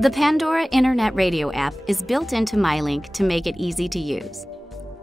The Pandora Internet Radio app is built into MyLink to make it easy to use.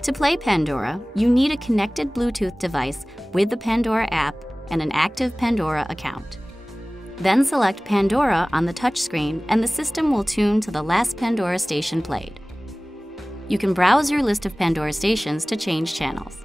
To play Pandora, you need a connected Bluetooth device with the Pandora app and an active Pandora account. Then select Pandora on the touchscreen and the system will tune to the last Pandora station played. You can browse your list of Pandora stations to change channels.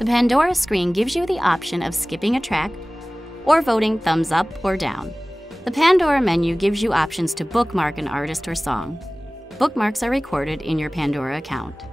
The Pandora screen gives you the option of skipping a track or voting thumbs up or down. The Pandora menu gives you options to bookmark an artist or song. Bookmarks are recorded in your Pandora account.